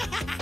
Ha ha ha!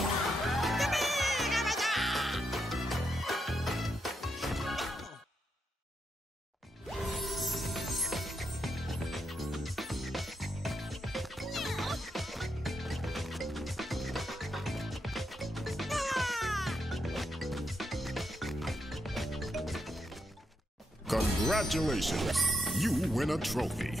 Congratulations! You win a trophy.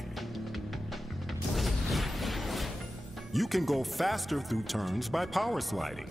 You can go faster through turns by power sliding.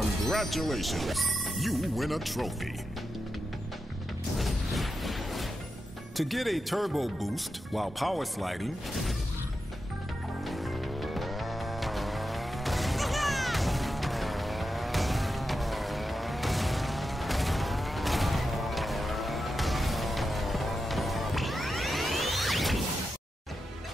Congratulations! You win a trophy. To get a turbo boost while power sliding,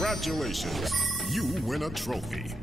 Congratulations, you win a trophy.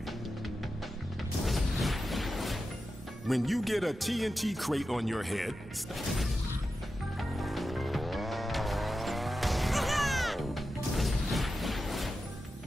When you get a TNT crate on your head,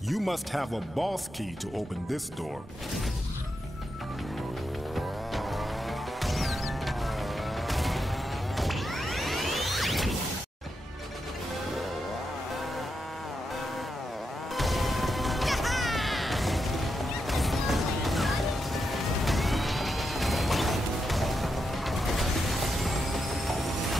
you must have a boss key to open this door.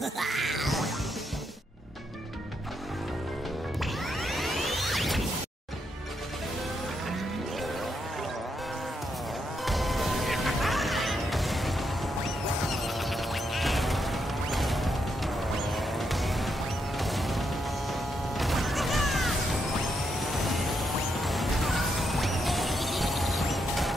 Ha ha ha!